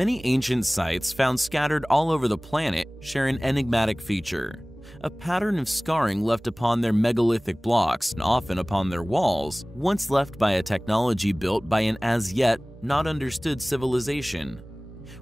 Many ancient sites found scattered all over the planet share an enigmatic feature a pattern of scarring left upon their megalithic blocks and often upon their walls, once left by a technology built by an as yet not understood civilization.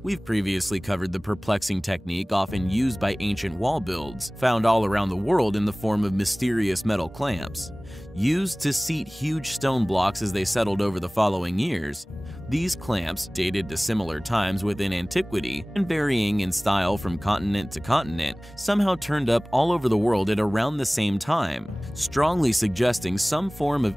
We've previously covered the perplexing technique often used by ancient wall builds, found all around the world in the form of mysterious metal clamps. Used to seat huge stone blocks as they settled over the following years, these clamps, dated to similar times within antiquity and varying in style from continent to continent, somehow turned up all over the world at around the same time, strongly suggesting some form of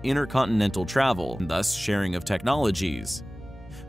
intercontinental travel and thus sharing of technologies.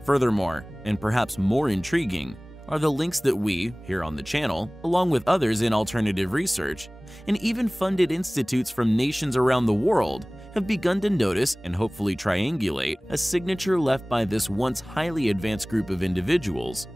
Furthermore, and perhaps more intriguing, are the links that we, here on the channel, along with others in alternative research, and even funded institutes from nations around the world, have begun to notice and hopefully triangulate a signature left by this once highly advanced group of individuals.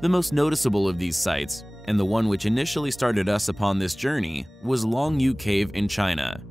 The most noticeable of these sites, and the one which initially started us upon this journey, was Longyou Cave in China.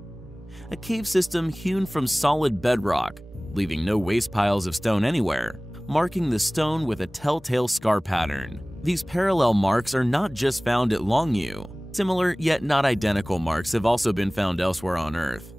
A cave system hewn from solid bedrock, leaving no waste piles of stone anywhere, marking the stone with a telltale scar pattern. These parallel marks are not just found at Longyou. Similar yet not identical marks have also been found elsewhere on Earth.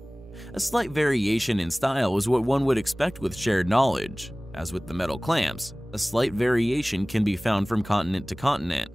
A slight variation in style is what one would expect with shared knowledge. As with the metal clamps, a slight variation can be found from continent to continent.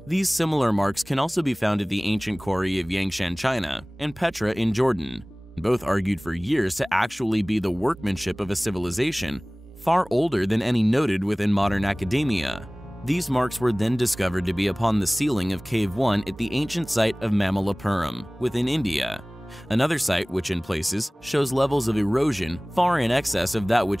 These similar marks can also be found at the ancient quarry of Yangshan, China, and Petra in Jordan, both argued for years to actually be the workmanship of a civilization far older than any noted within modern academia. These marks were then discovered to be upon the ceiling of Cave 1 at the ancient site of Mamallapuram within India. Another site which in places shows levels of erosion far in excess of that which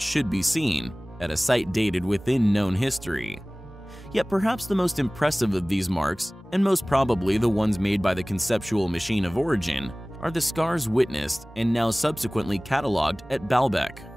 should be seen at a site dated within known history. Yet perhaps the most impressive of these marks, and most probably the ones made by the conceptual machine of origin, are the scars witnessed and now subsequently catalogued at Baalbek.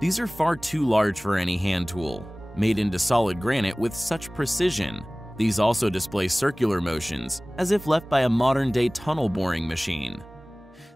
These are far too large for any hand tool, made into solid granite with such precision. These also display circular motions, as if left by a modern-day tunnel boring machine.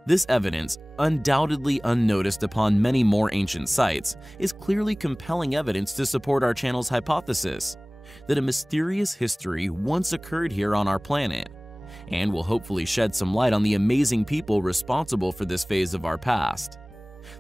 This evidence, undoubtedly unnoticed upon many more ancient sites, is clearly compelling evidence to support our channel's hypothesis that a mysterious history once occurred here on our planet, and will hopefully shed some light on the amazing people responsible for this phase of our past.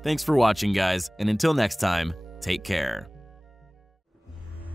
Thanks for watching guys, and until next time, take care.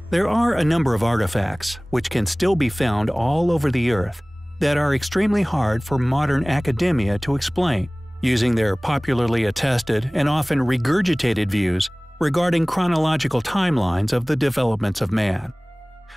There are a number of artifacts, which can still be found all over the Earth, that are extremely hard for modern academia to explain, using their popularly attested and often regurgitated views regarding chronological timelines of the developments of man.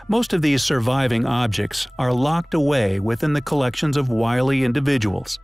Most of these surviving objects are locked away within the collections of wily individuals,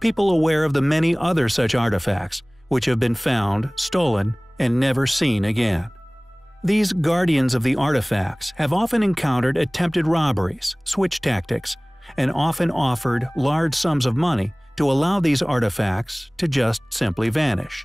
people aware of the many other such artifacts which have been found, stolen, and never seen again. These guardians of the artifacts have often encountered attempted robberies, switch tactics, and often offered large sums of money to allow these artifacts to just simply vanish.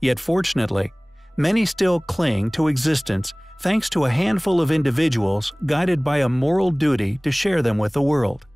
Yet fortunately, many still cling to existence thanks to a handful of individuals guided by a moral duty to share them with the world.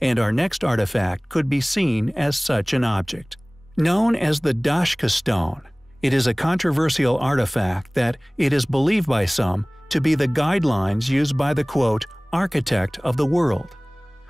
And our next artifact could be seen as such an object. Known as the Dashka stone, it is a controversial artifact that it is believed by some to be the guidelines used by the quote, architect of the world.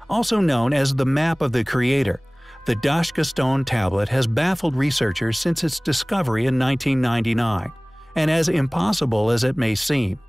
Also known as the Map of the Creator, the Dashka stone tablet has baffled researchers since its discovery in 1999, and as impossible as it may seem,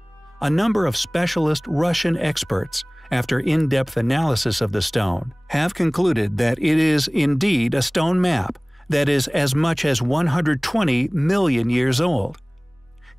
a number of specialist Russian experts, after in-depth analysis of the stone, have concluded that it is indeed a stone map that is as much as 120 million years old.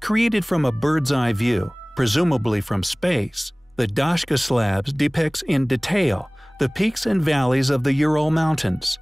Created from a bird's eye view, presumably from space, the Dashka slabs depicts in detail the peaks and valleys of the Ural Mountains.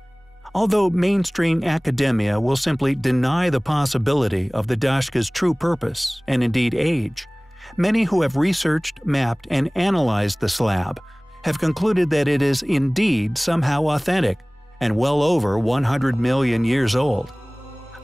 Although mainstream academia will simply deny the possibility of the Dashka's true purpose, and indeed age, many who have researched, mapped, and analyzed the slab have concluded that it is indeed somehow authentic and well over 100 million years old.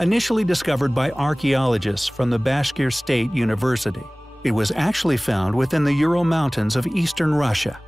Initially discovered by archaeologists from the Bashkir State University, it was actually found within the Ural Mountains of eastern Russia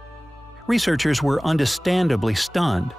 researchers were understandably stunned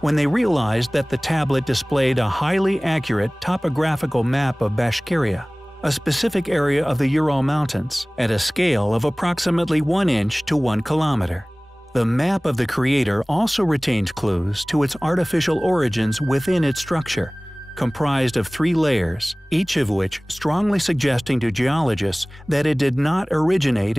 when they realized that the tablet displayed a highly accurate topographical map of Bashkiria. a specific area of the Ural Mountains, at a scale of approximately 1 inch to 1 kilometer. The map of the Creator also retains clues to its artificial origins within its structure, comprised of three layers, each of which strongly suggesting to geologists that it did not originate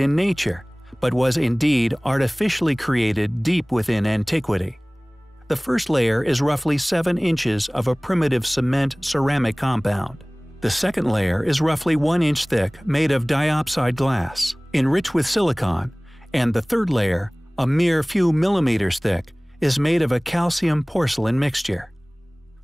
in nature, but was indeed artificially created deep within antiquity. The first layer is roughly 7 inches of a primitive cement ceramic compound. The second layer is roughly 1 inch thick made of diopside glass, enriched with silicon, and the third layer, a mere few millimeters thick, is made of a calcium porcelain mixture.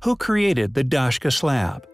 Who created the Dashka slab?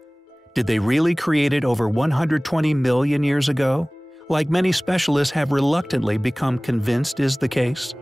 Did they really create it over 120 million years ago? Like many specialists have reluctantly become convinced is the case?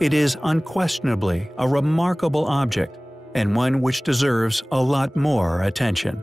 It is unquestionably a remarkable object, and one which deserves a lot more attention.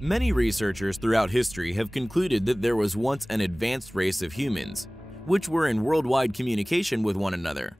Many researchers throughout history have concluded that there was once an advanced race of humans, which were in worldwide communication with one another.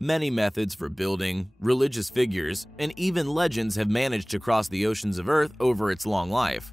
Many methods for building, religious figures, and even legends have managed to cross the oceans of Earth over its long life.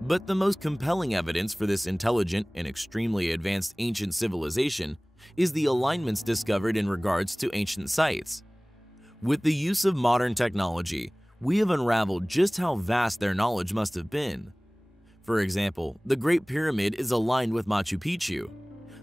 But the most compelling evidence for this intelligent and extremely advanced ancient civilization is the alignments discovered in regards to ancient sites. With the use of modern technology, we have unraveled just how vast their knowledge must have been. For example, the Great Pyramid is aligned with Machu Picchu,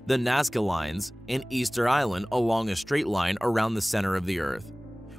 the Nazca lines, and Easter Island along a straight line around the center of the Earth,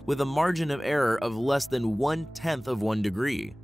with a margin of error of less than one-tenth of one degree.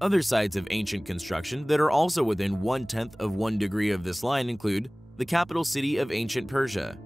Other sites of ancient construction that are also within one-tenth of one degree of this line include the capital city of ancient Persia,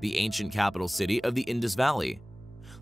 the ancient capital city of the Indus Valley,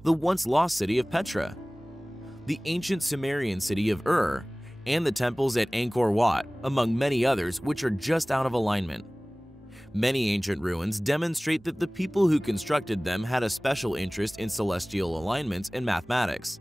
the once lost city of Petra, the ancient Sumerian city of Ur, and the temples at Angkor Wat, among many others which are just out of alignment. Many ancient ruins demonstrate that the people who constructed them had a special interest in celestial alignments and mathematics.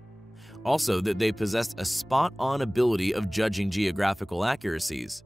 Also that they possessed a spot-on ability of judging geographical accuracies.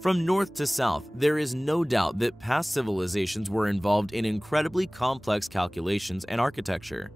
From north to south, there is no doubt that past civilizations were involved in incredibly complex calculations and architecture.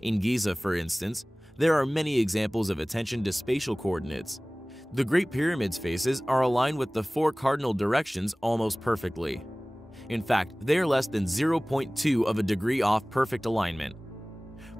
In Giza, for instance, there are many examples of attention to spatial coordinates, the Great Pyramid's faces are aligned with the four cardinal directions almost perfectly. In fact, they are less than 0.2 of a degree off perfect alignment.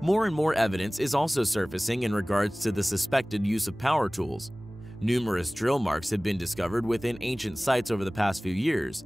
More and more evidence is also surfacing in regards to the suspected use of power tools. Numerous drill marks have been discovered within ancient sites over the past few years,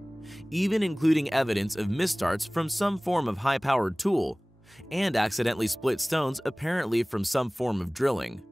even including evidence of misstarts from some form of high-powered tool, and accidentally split stones apparently from some form of drilling.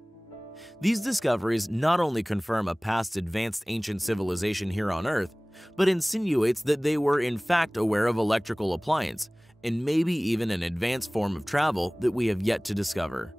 These discoveries not only confirm a past advanced ancient civilization here on Earth, but insinuates that they were in fact aware of electrical appliance and maybe even an advanced form of travel that we have yet to discover.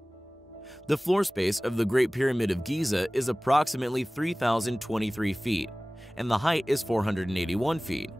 The floor space of the Great Pyramid of Giza is approximately 3,023 feet, and the height is 481 feet.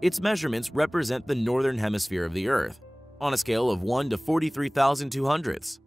Its measurements represent the northern hemisphere of the Earth, on a scale of 1 to 43,200ths.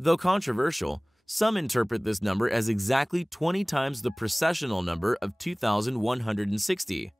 Though controversial, some interpret this number as exactly 20 times the precessional number of 2160,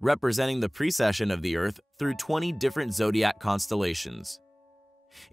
representing the precession of the Earth through 20 different zodiac constellations.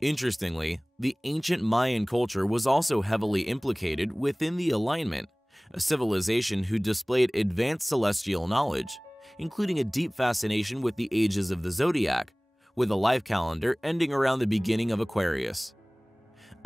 Interestingly, the ancient Mayan culture was also heavily implicated within the alignment, a civilization who displayed advanced celestial knowledge, including a deep fascination with the ages of the zodiac, with a life calendar ending around the beginning of Aquarius.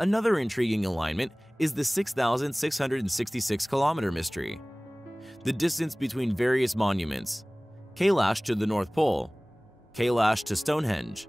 Another intriguing alignment is the 6,666 kilometer mystery. The distance between various monuments, Kailash to the North Pole, Kailash to Stonehenge,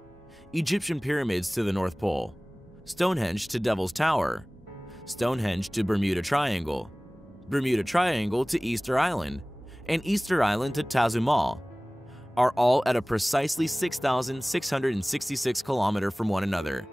Egyptian pyramids to the North Pole, Stonehenge to Devil's Tower, Stonehenge to Bermuda Triangle, Bermuda Triangle to Easter Island, and Easter Island to Tazumal, are all at a precisely 6,666 kilometer from one another.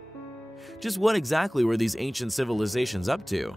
Just what exactly were these ancient civilizations up to?